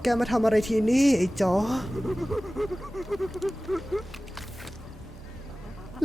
วกแกมาทำอะไรทีนี่ไอ้จอ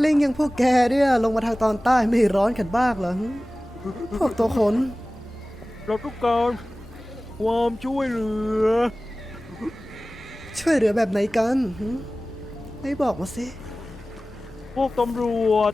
ลิงอยังพวกแกเนี่ยลงมาทางตอนใต้ไม่ร้อนกันบ้างเหรอหึพวกตัวขนเราต้องการความช่วยเหลือ ช่วยเหลือแบบไหนกันหึไม่บอกมาสิ พวกตำรวจ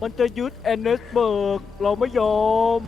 มันจะยึดแอนเนสเบิร์ก เราไม่ยอม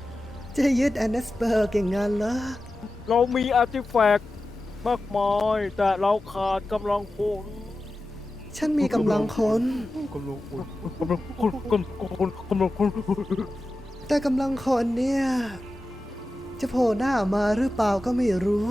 จะยึดแอนเนสเบิร์กอย่างงั้นเหรอ เรามีอาร์ติแฟกต์ มากมายแต่เราขาดกำลังคนฉันมีกำลังคนกำลังคนกำลังคนกำลังคนกำลังคนแต่กำลังคนเนี่ย จะโผล่หน้ามาหรือเปล่าก็ไม่รู้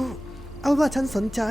เอาว่าฉันสนใจ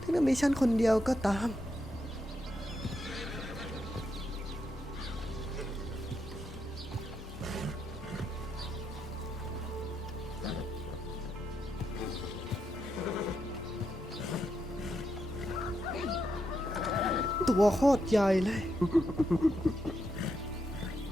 ถึงจะมีฉันคนเดียวก็ตาม โคตรใหญ่เลย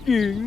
หญิง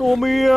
ตัวเมีย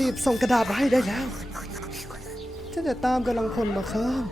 รีบๆ ส่งกระดาษมาให้ได้แล้ว ฉันจะตามกำลังพลมาเพิ่ม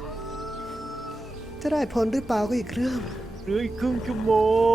จะได้ผลหรือเปล่าก็อีกเรื่อง เหลืออีกครึ่งชั่วโม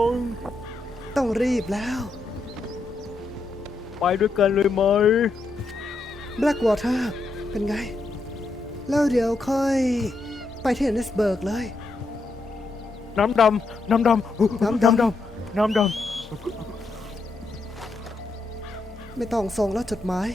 ง ต้องรีบแล้ว ไปด้วยกันเลยไหม Blackwater เป็นไง แล้วเดี๋ยวค่อย ไปที่เนสเบิร์กเลย น้ำดำน้ำดำน้ำดำ น้ำดำน้ำดไม่ต้องส่งแล้วจดหมาย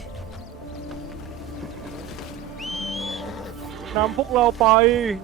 ำนำพวกเราไป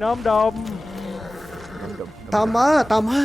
น้ำดตามมาตามมา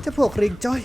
เจะพวกริงจ้อย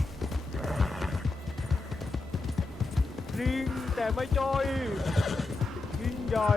ำลิงแต่ไม่จ้อยยิ่งใหญ่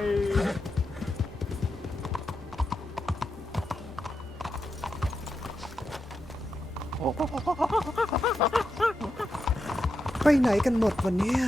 ไปไหนกันหมดวันเนี้ย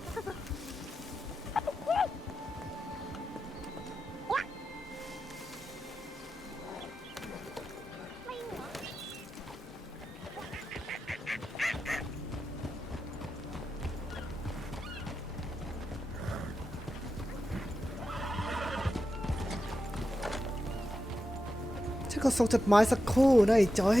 ก็ส่งจดหมายสักครู่นะไอ้จ้อย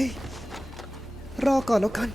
รอก่อนแล้วกัน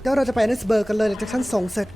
เดี๋ยวเราจะไปเนสเบิร์กกันเลยหลังจากฉันส่งเสร็จ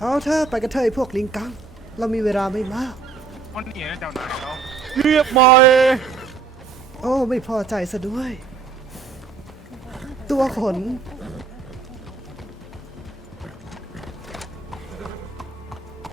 เอาเธอะไปกันเถอะไอ้พวกลิงกัง เรามีเวลาไม่มาก คนหนีนะเจ้านายเขาเรียกใหม่โอ้ไม่พอใจซะด้วย ตัวขน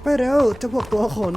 ไปเร็วเจะพวกตัวขน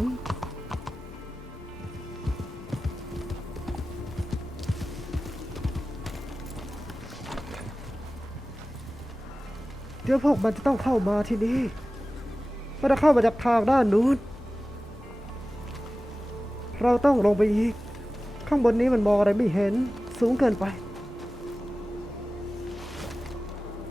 ดี๋ยวพวกมันจะต้องเข้ามาที่นี่มันจะเข้ามาจากทางด้านนู้น เราต้องลงไปอีก ข้างบนนี้มันมองอะไรไม่เห็น สูงเกินไป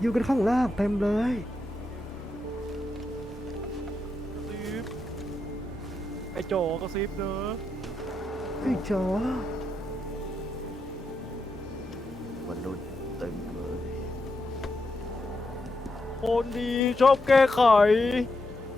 อยู่กันข้างล่างเต็มเลยซิบไอ้จอกระซิบเนอะไอ้จ คนดีชอบแก้ไข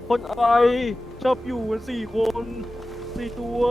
คนไอชอบอยู่กันสี่คนสี่ตัว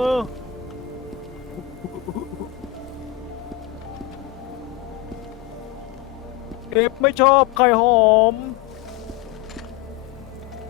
เอฟไม่ชอบไข่หอม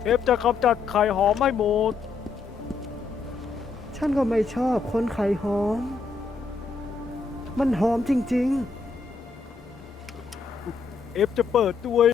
เอฟจะกำจัดไข่หอมให้หมด ฉันก็ไม่ชอบคนไข่หอม มันหอมจริงเอฟจะเปิดด้วย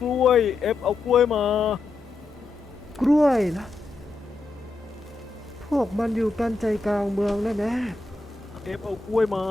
กล้วย เอฟเอากล้วยมาๆกล้วยละพวกมันอยู่กันใจกลางเมืองแน่เอฟเอากล้วยมา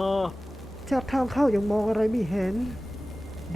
ๆจากทางเข้ายังมองอะไรไม่เห็น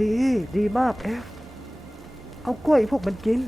ดีดีมากแอฟเอากล้วยพวกมันกิน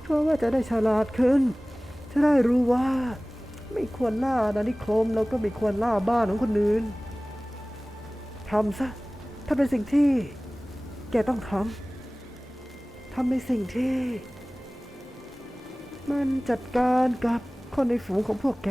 เพราะว่าจะได้ฉลาดขึ้น จะได้รู้ว่า ไม่ควรล่าอาณานิคมแล้วก็ไม่ควรล่าบ้านของคนอื่นทำซะถ้าเป็นสิ่งที่ แกต้องทำ ทำในสิ่งที่ มันจัดการกับคนในฝูงของพวกแก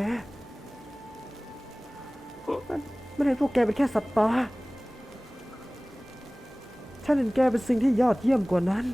มันไม่ให้พวกแกเป็นแค่สัตว์ป่า ฉันเห็นแกเป็นสิ่งที่ยอดเยี่ยมกว่านั้น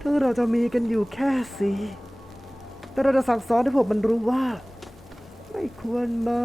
ถึงเราจะมีกันอยู่แค่สีแต่เราจะสั่งสอนให้พวกมันรู้ว่า ไม่ควรมา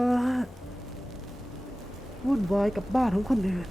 วุ่นวายกับบ้านของคนอื่น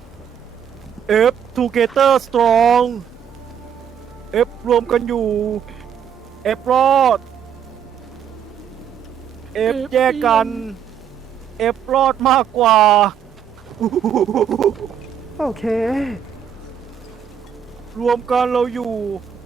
F together strong F รวมกันอยู่ F รอด F แยกกัน F รอดมากกว่า โอเค รวมกันเราอยู่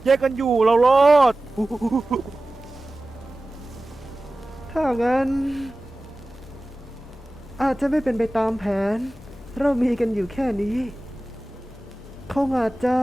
แยกกันอยู่เรารอด ถ้างั้น อาจจะไม่เป็นไปตามแผน เรามีกันอยู่แค่นี้คงอาจจะ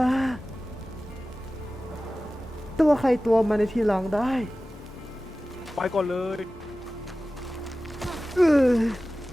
ตัวใครตัวมันในทีหลังได้ไปก่อนเลยเออ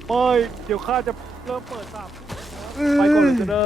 ไม่เดี๋ยวข้าจะเริ่มเปิดสับเออไปก่อนเลยจะได้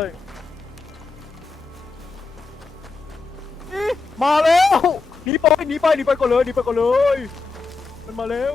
อีมาแล้วหนีไปหนีไปหนีไปก่อนเลยหนีไปก่อนเลย มันมาแล้ว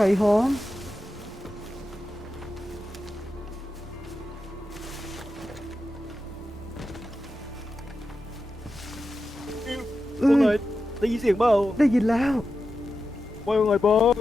ไข่หอมพวกไหนได้ยินเสียงเปล่าได้ยินแล้ว ว่ายังไงบ้าง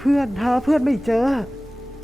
เพื่อนหาเพื่อนไม่เจอ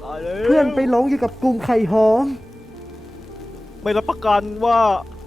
ตายแล้วเพื่อนไปหลงอยู่กับกลุ่มไข่หอม ไม่รับประกันว่า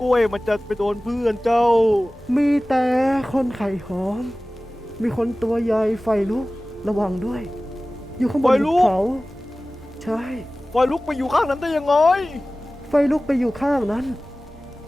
กล้วยมันจะไปโดนเพื่อนเจ้า มีแต่คนไข่หอม มีคนตัวใหญ่ไฟลุกระวังด้วย อยู่ข้างบนไฟลุภูก เขาใช่ไฟลุกไปอยู่ข้างนั้นได้ยังไงไฟลุกไปอยู่ข้างนั้น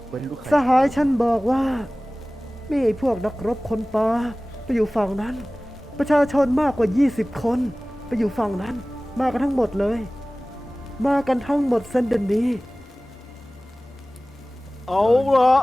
เป็นลูกไข่สหายฉันบอกว่า มีไอ้พวกนักรบคนป่าไปอยู่ฝั่งนั้น ประชาชนมากกว่า 20 คน ไปอยู่ฝั่งนั้น มากันทั้งหมดเลย มากันทั้งหมดเส้นเดนนี้ เอาละ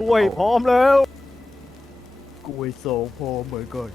กล้วยพร้อมแล้ว กล้วยสองพอเหมือนกัน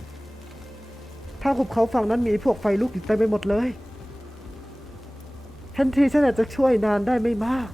ทางหุบเขาฝั่งนั้นมีพวกไฟลุกอยู่เต็มไปหมดเลย ทันทีฉันอาจจะช่วยนานได้ไม่มาก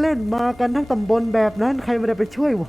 เล่นมากันทั้งตำบลแบบนั้นใครไม่ได้ไปช่วยไหว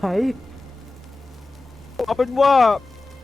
เอาเป็นว่า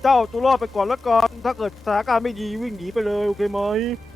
เจ้าตัวรอดไปก่อนละกันถ้าเกิดสถานการณ์ไม่ดีวิ่งหนีไปเลยโอเคไหม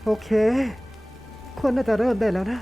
โอเค คนน่าจะเริ่มได้แล้วนะ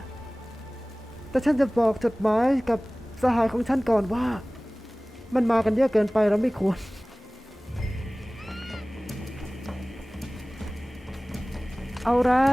แต่ฉันจะบอกจดหมายกับสหายของฉันก่อนว่า มันมากันเยอะเกินไปเราไม่ควร เอาละ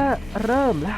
เริ่มละ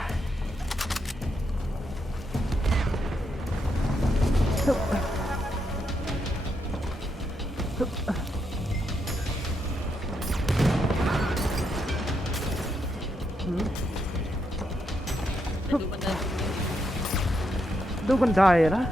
ดูบันไดนะ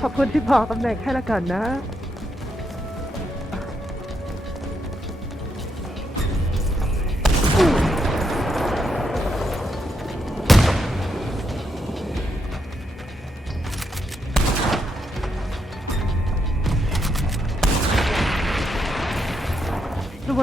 ขอบคุณที่บอกตำแหน่งให้ละกันนะ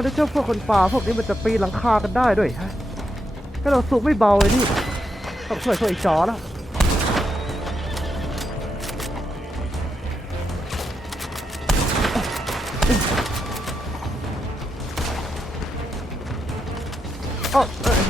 ดูมันได้เจ้าพวกคนป่าพวกนี้มันจะปีนหลังคากันได้ด้วยฮะก็เราสูงไม่เบาเลยนี่ต้องช่วยช่วยไอ้จอแล้วเอ้าเอ้ย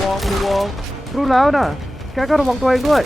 ระวังระวังรู้แล้วนะแกก็ระวังตัวเองด้วย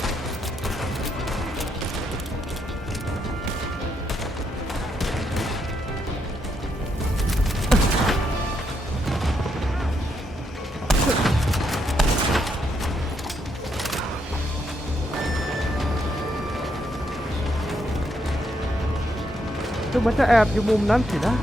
ดูมันจะแอบอยู่มุมนั้นสินะ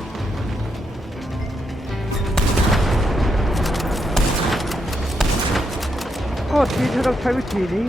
โทษทีที่ต้องใช้วิธีนี้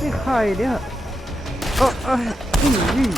นี่ใครเนี่ยเออเอยนี่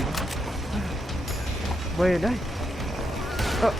เวยได้เออ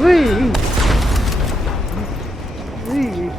เฮ้ย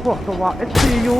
พวกสวะ SCU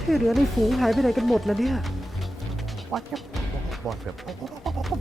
ที่เหลือในฝูงหายไปไหนกันหมดแล้วเนี่ยวัดเก็บบอดเก็บ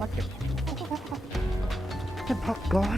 วัดเก็บฉันพักก่อน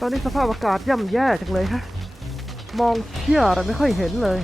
ตอนนี้สภาพอากาศย่ำแย่จังเลยฮะ มองเชี่ยอะไรไม่ค่อยเห็นเลย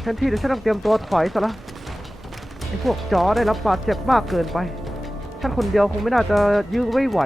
แทนที่เดี๋ยวฉันต้องเตรียมตัวถอยซะละ ไอ้พวกจอได้รับบาดเจ็บมากเกินไปฉันคนเดียวคงไม่น่าจะยื้อไว้ไหว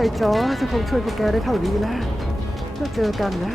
เอาเลยจอจะคงช่วยพวกแกได้เท่านี้แล้วแล้วเจอกันนะ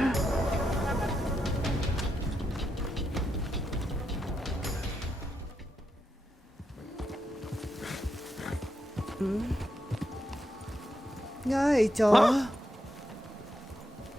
ง่ายจอ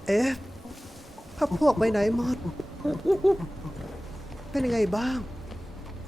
เอ๊ะพักพวกไปไหนหมด เป็นยังไงบ้าง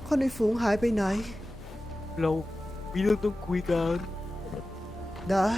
คนในฝูงหายไปไหน เรา มีเรื่องต้องคุยกัน ได้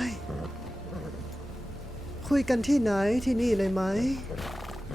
คุยกันที่ไหนที่นี่เลยไหม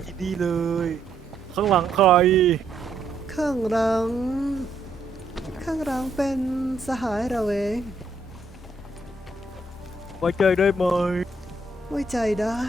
ที่นี่เลย ข้างหลังใคร ข้างหลัง ข้างหลังเป็นสหายเราเอง ไว้ใจได้ไหม ไว้ใจได้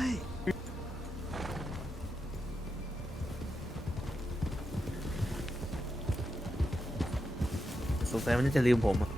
สงสัยมันน่าจะลืมผมอะ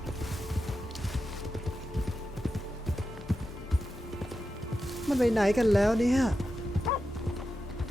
ไปไหนกันแล้วเนี่ย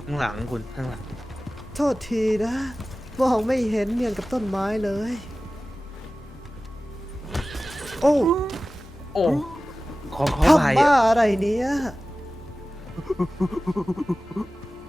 ข้างหลังคุณข้างหลังโทษทีนะมองไม่เห็นเนียนกับต้นไม้เลย โอ้โอ้ขอขออภัยทำบ้าอะอะไรเนี่ย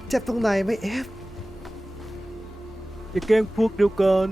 เจ็บตรงไหนไหม่เอฟจะแกล้งพวกเดียวกัน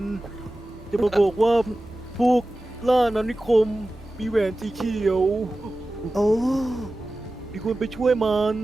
จะมาบอกว่าพวกล่านานิคมมีแหวนสีเขียว โอ้ มีคนไปช่วยมัน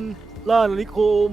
ล่านานิคม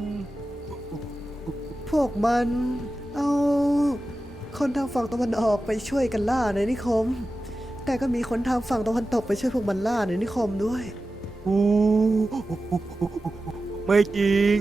พวกมันเอา คนทางฝั่งตะวันออกไปช่วยกันล่าในนิคม แต่ก็มีคนทางฝั่งตะวันตกไปช่วยพวกมันล่าในนิคมด้วย อู้ไม่จริง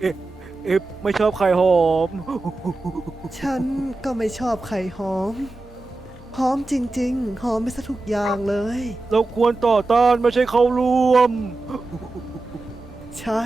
เอ๊ะเอ๊ะไม่ชอบไข่หอม ฉันก็ไม่ชอบไข่หอม หอมจริง ๆ หอมไปซะทุกอย่างเลย เราควรต่อต้านไม่ใช่เข้าร่วม ใช่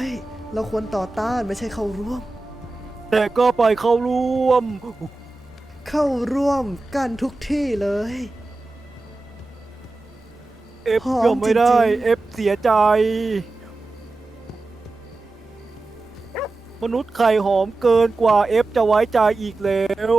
เราควรต่อต้านไม่ใช่เข้าร่วม แต่ก็ไปเข้าร่วม เข้าร่วมกันทุกที่เลย เอฟหอมยอมไม่ได้ จริงๆ เอฟเสียใจ มนุษย์ไข่หอมเกินกว่าเอฟจะไว้ใจอีกแล้ว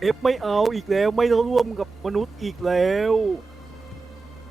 เอฟไม่เอาอีกแล้วไม่ร่วมกับมนุษย์อีกแล้ว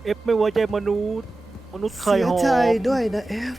เอฟไม่ไว้ใจมนุษย์ มนุษย์ไข่เสียหอมใจด้วยนะเอฟ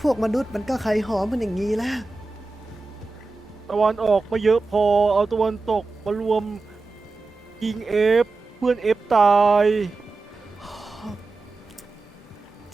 พวกมนุษย์มันก็ไข่หอมมันอย่างนี้แหละตะวันออกมาเยอะพอ เอาตะวันตกมารวมยิงเอฟเพื่อนเอฟตาย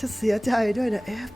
จะเสียใจด้วยนะเอฟ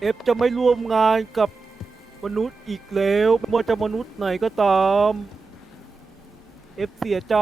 เอฟจะไม่ร่วมงานกับ มนุษย์อีกแล้วไม่ว่าจะมนุษย์ไหนก็ตาม เอฟเสียใจ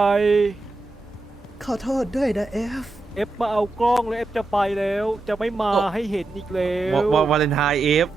ขอโทษด้วยนะเอฟ เอฟมาเอากล้องแล้วเอฟจะไปแล้ว จะไม่มาให้เห็นอีกแล้ววาวาวาเลนไทน์เอฟ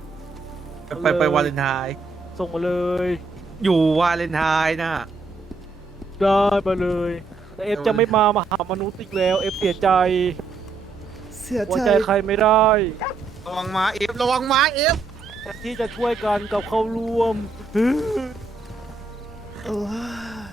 ไปไปวาเลนไทน์ส่งมาเลย อยู่วาเลนไทน์น่ะได้มาเลยแต่เอฟจะไม่มามาหามนุษย์อีกแล้วเอฟเสียใจเสียไว้ใจใจใครไม่ได้ ระวังมาเอฟระวังมาเอฟแทนที่จะช่วยกันกับเขารวมโอ้ย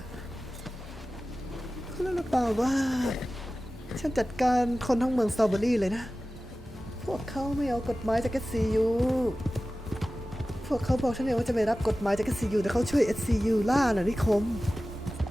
คุณรู้หรือเปล่าว่า ฉันจัดการคนทั้งเมืองสตรอเบอรี่เลยนะ พวกเขาไม่เอากฎหมายจาก SCU พวกเขาบอกฉันเองว่าจะไม่รับกฎหมายจาก SCU แต่เขาช่วย SCU ล่าน่ะนิคม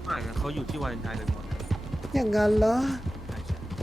ไม่งั้นเขาอยู่ที่วาเลนไทน์กันหมดอย่างงั้นเหรอ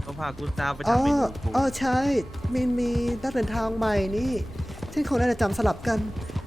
เขาพากุตาไปอ๋อทำเมนูถูอ๋อใช่ มีมีนักเดินทางใหม่นี่ ฉันคงน่าจะจำสลับกัน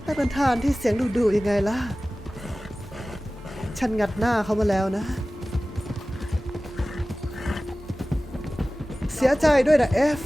นักเดินทางที่เสียงดุๆยังไงล่ะ ฉันงัดหน้าเขามาแล้วนะ เสียใจด้วยนะเอฟ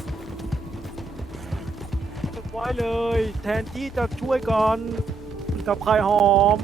ไว้เลย แทนที่จะช่วยกันกับไข่หอม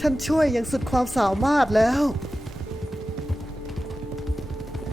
ฉันช่วยอย่างสุดความสามารถแล้ว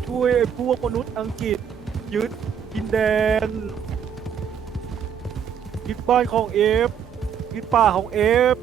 ช่วยไอ้พวกมนุษย์อังกฤษยึดดินแดน ยึดบ้านของเอฟยึดป่าของเอฟ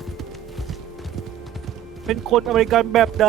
เป็นคนอเมริกันแบบใด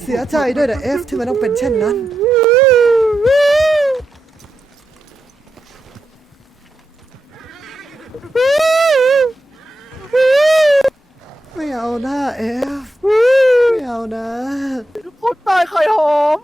เสียใจด้วยนะเอฟที่มันต้องเป็นเช่นนั้น ไม่เอาหน้าเอฟไม่เอานะ คนตายไข่หอม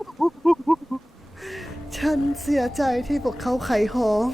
ฉันเสียใจที่พวกเขาไขหอง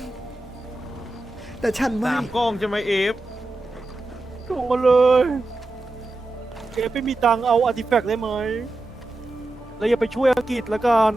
แต่ฉันไม่สามกล้องใช่ไหมเอฟส่งมาเลยเอฟไม่มีตังค์เอาอาร์ติแฟกต์ได้ไหม แล้วอย่าไปช่วยอังกฤษละกัน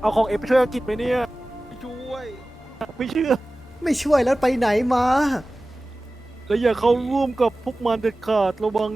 เอาของเอฟไปช่วยอังกฤษไหมเนี่ยช่วย ไม่เชื่อ ไม่ช่วยแล้วไปไหนมา แล้วอย่าเข้าร่วมกับพวกมันเด็ดขาดระวัง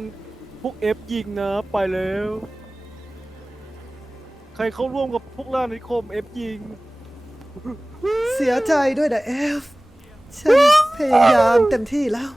พวกเอฟยิงนะไปแล้ว ใครเข้าร่วมกับพวกล่านิคมเอฟยิง เสียใจด้วยนะเอฟ ฉันพยายามเต็มที่แล้ว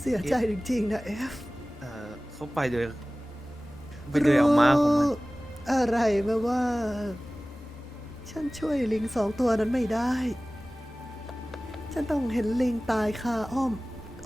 เสียใจจริงๆนะเอฟ เอ่อเขาไปเลยไปเลยเอาม้าของมันรู้อะไรมาว่า ฉันช่วยลิงสองตัวนั้นไม่ได้ ฉันต้องเห็นลิงตายคาอ้อม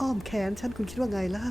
อ้อมแขนฉันคุณคิดว่าไงล่ะ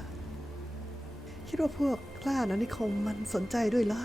คิดว่าพวกกล้านะนิคมมันสนใจด้วยล่ะ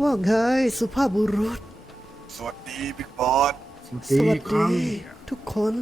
ว่าไงสุภาพบุรุษ สวัสดีบิ๊กบอสสวัสดีทุกคน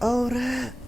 เอาละเ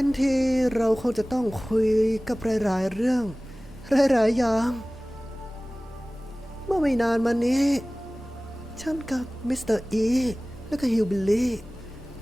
ห็นทีเราคงจะต้องคุยกับหลายๆเรื่องหลายๆอย่างเมื่อไม่นานมานี้ ฉันกับมิสเตอร์อีและก็ฮิวบิลลี่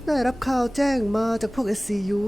ได้รับข่าวแจ้งมาจากพวก SCU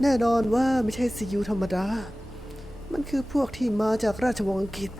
แน่นอนว่าไม่ใช่ SCU ธรรมดา มันคือพวกที่มาจากราชวงศ์อังกฤษ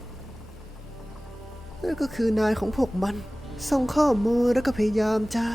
นั่นก็คือนายของพวกมัน ส่งข้อมูลแล้วก็พยายามจะ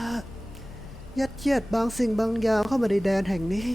ยัดเยียดบางสิ่งบางอย่างเข้ามาในแดนแห่งนี้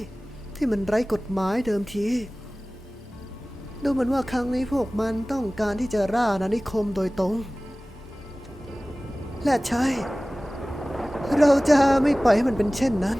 ที่มันไร้กฎหมายเดิมที ดูเหมือนว่าครั้งนี้พวกมันต้องการที่จะร่าอาณานิคมโดยตรง และใช่ เราจะไม่ปล่อยให้มันเป็นเช่นนั้น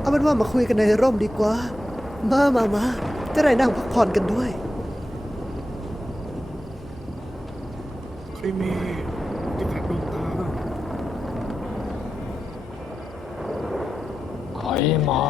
เอาเป็นว่ามาคุยกันในร่มดีกว่า มามามาจะได้นั่งพักผ่อนกันด้วยครมีจะแผลดวงตาบ้าง ใคร มา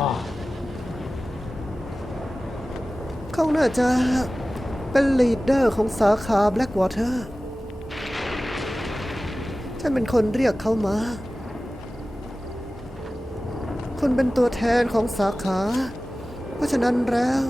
เขาน่าจะเป็นลีดเดอร์ของสาขาแบล็กวอเตอร์ ฉันเป็นคนเรียกเขามา คุณเป็นตัวแทนของสาขา เพราะฉะนั้นแล้ว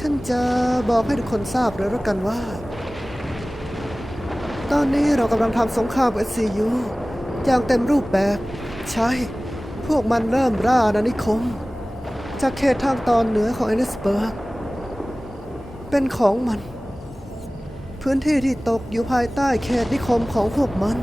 ฉันจะบอกให้ทุกคนทราบเลยแล้วกันว่า ตอนนี้เรากำลังทำสงครามกับ SCU อย่างเต็มรูปแบบใช่ พวกมันเริ่มร่าอาณานิคม จากเขตทางตอนเหนือของเอลิสเบิร์ก เป็นของมัน พื้นที่ที่ตกอยู่ภายใต้เขตนิคมของพวกมัน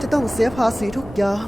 จะต้องเสียภาษีทุกอย่าง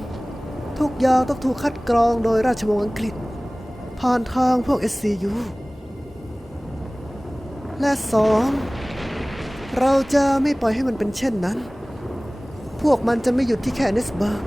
ทุกอย่างต้องถูกคัดกรองโดยราชวงศ์อังกฤษ ผ่านทางพวก SCU และสองเราจะไม่ปล่อยให้มันเป็นเช่นนั้น พวกมันจะไม่หยุดที่แค่เนสเบิร์ก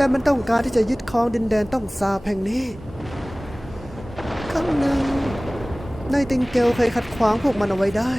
แต่มันต้องการที่จะยึดครองดินแดนต้องสาแห่งนี้ ครั้งหนึ่งนายติงเกลเคยขัดขวางพวกมันเอาไว้ได้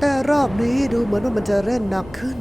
แต่รอบนี้ดูเหมือนว่ามันจะเล่นหนักขึ้น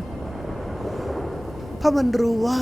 เพราะมันรู้ว่า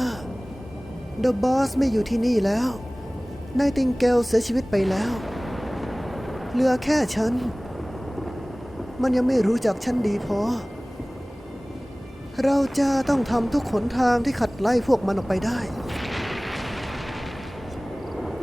เดอะบอสไม่อยู่ที่นี่แล้วนายติงเกลเสียชีวิตไปแล้ว เหลือแค่ฉัน มันยังไม่รู้จักฉันดีพอ เราจะต้องทำทุกขนทางที่ขัดไล่พวกมันออกไปได้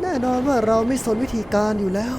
แนอนว่าเราไม่สนวิธีการอยู่แล้ว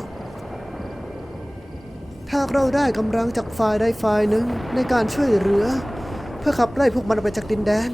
หากเราได้กำลังจากฝ่ายใดฝ่ายหนึ่งในการช่วยเหลือ เพื่อขับไล่พวกมันออกไปจากดินแดน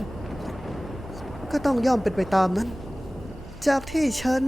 ก็ต้องย่อมเป็นไปตามนั้น จากที่ฉัน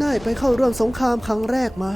ได้ไปเข้าร่วมสงครามครั้งแรกมา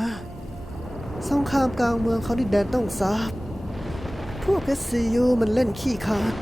สงครามกลางเมืองเขาดินแดนต้องทราบ พวก SCU มันเล่นขี้ขาด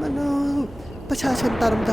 มันเอาประชาชนตาด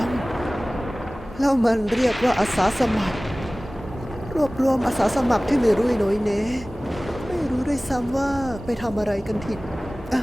ำๆแล้วมันเรียกว่าอาสาสมัคร รวบรวมอาสาสมัครที่ไม่รู้อีโหนยเนไม่รู้ด้วยซ้ำว่าไปทำอะไรกันผิดอ่า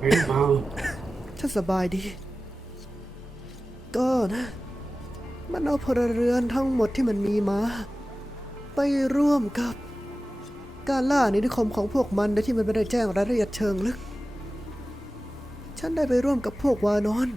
เฮ้ยเบาฉันสบายดี ก็นะ มันเอาพลเรือนทั้งหมดที่มันมีมา ไปร่วมกับ การล่าอาณานิคมของพวกมันโดยที่มันไม่ได้แจ้งรายละเอียดเชิงลึก ฉันได้ไปร่วมกับพวกวานอน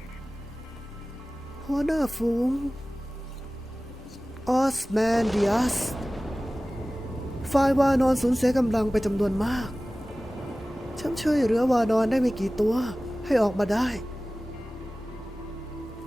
หัวหน้าฝูงออสแมนดิอัสฝ่ายวานอนสูญเสียกำลังไปจำนวนมาก ฉันช่วยเหลือวานอนได้ไม่กี่ตัวให้ออกมาได้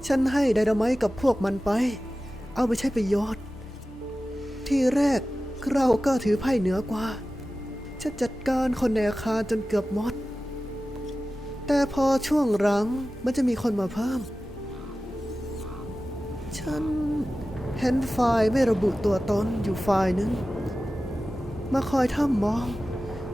ฉันให้ไดนาไมต์กับพวกมันไป เอาไปใช้ประโยชน์ ที่แรกเราก็ถือไพ่เหนือกว่า ฉันจัดการคนในอาคารจนเกือบหมด แต่พอช่วงหลังมันจะมีคนมาเพิ่ม ฉันเห็นฝ่ายไม่ระบุตัวตนอยู่ฝ่ายหนึ่ง มาคอยถ้ำมอง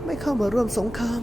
ไม่เข้ามาร่วมสงคราม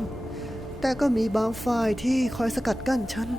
แต่ก็มีบางฝ่ายที่คอยสกัดกั้นฉัน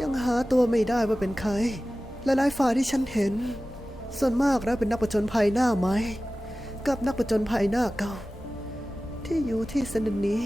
ยังหาตัวไม่ได้ว่าเป็นใคร และหลายฝ่ายที่ฉันเห็น ส่วนมากแล้วเป็นนักประจนภัยหน้าไม้ กับนักประจนภัยหน้าเก่า ที่อยู่ที่สนนนี้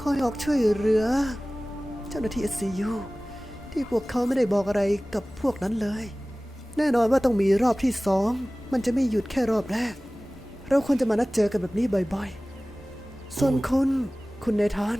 คอยออกช่วยเหลือ เจ้าหน้าที่ SCU ที่พวกเขาไม่ได้บอกอะไรกับพวกนั้นเลย แน่นอนว่าต้องมีรอบที่สองมันจะไม่หยุดแค่รอบแรก เราควรจะมานัดเจอกันแบบนี้บ่อยๆ ส่วนคุณ คุณเนธาน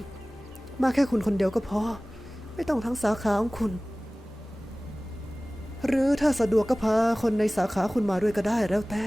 มาแค่คุณคนเดียวก็พอ ไม่ต้องทั้งสาขาของคุณ หรือถ้าสะดวกก็พาคนในสาขาคุณมาด้วยก็ได้แล้วแต่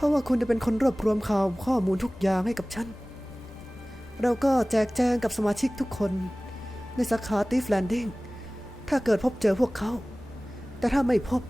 เพราะว่าคุณจะเป็นคนรวบรวมข่าวข้อมูลทุกอย่างให้กับฉัน เราก็แจกแจงกับสมาชิกทุกคน ในสาขาตีฟแลนดิ้ง ถ้าเกิดพบเจอพวกเขา แต่ถ้าไม่พบ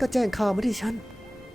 ก็แจ้งข่าวมาที่ฉัน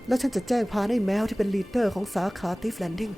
แล้วฉันจะแจ้งพาให้แมวที่เป็นลีดเดอร์ของสาขาตีฟแลนดิ้ง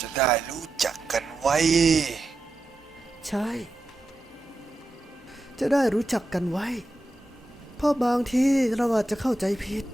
จะได้รู้จักกันไว้ ใช่ จะได้รู้จักกันไว้ เพราะบางทีเราอาจจะเข้าใจผิด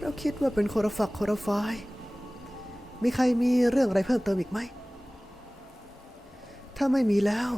เราคิดว่าเป็นคนละฝักคนละฝ่าย มีใครมีเรื่องอะไรเพิ่มเติมอีกไหม ถ้าไม่มีแล้ว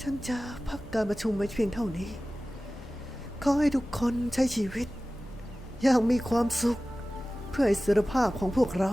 ฉันจะพักการประชุมไว้เพียงเท่านี้ ขอให้ทุกคนใช้ชีวิต อย่างมีความสุข เพื่ออิสรภาพของพวกเรา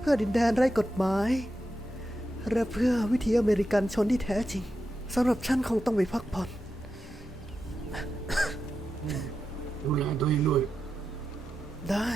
เพื่อดินแดนไร้กฎหมาย และเพื่อวิถีอเมริกันชนที่แท้จริงสำหรับฉันคงต้องไปพักผ่อน ดูแลตัวเองด้วย ได้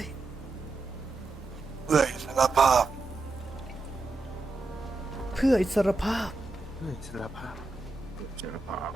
เพื่ออิสรภาพ เพื่ออิสรภาพเฮ้ยสารภาพเจรภาพ